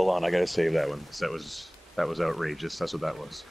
Hold on, I gotta save that one. 'cause That was that was outrageous. That's what that was.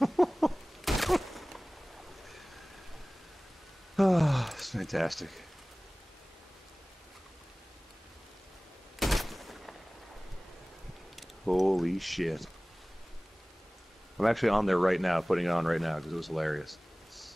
Ah, it's fantastic. Holy shit. I'm actually on there right now, putting it on right now because it was hilarious.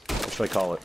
What should I call it?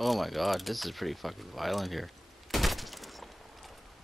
Oh my god, this is pretty fucking violent here.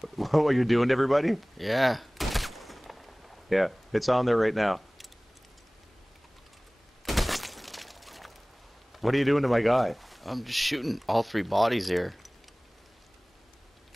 what are you're doing to everybody? Yeah. Yeah, it's on there right now. What are you doing to my guy? I'm just shooting all three bodies here.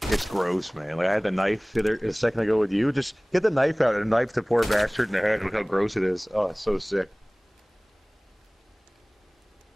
It's gross, man. Like I had the knife the other- a second ago with you. Just get the knife out and knife the poor bastard in the head. Look how gross it is. Oh, it's so sick.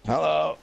Hello.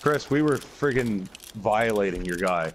Chris, we were friggin' violating your guy.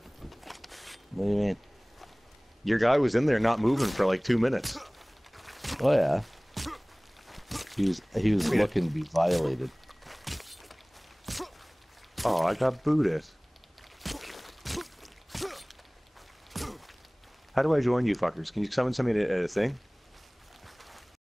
What do you mean? Your guy was in there not moving for like two minutes. Oh yeah. He was he was looking to be violated. Oh, I got booted. How do I join you fuckers? Can you summon somebody to a thing?